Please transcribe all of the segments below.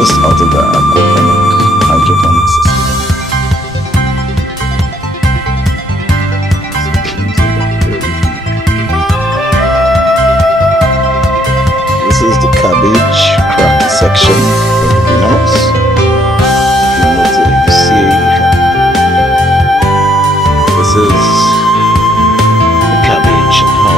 Santos, alto da Copa.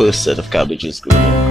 first set of cabbages growing.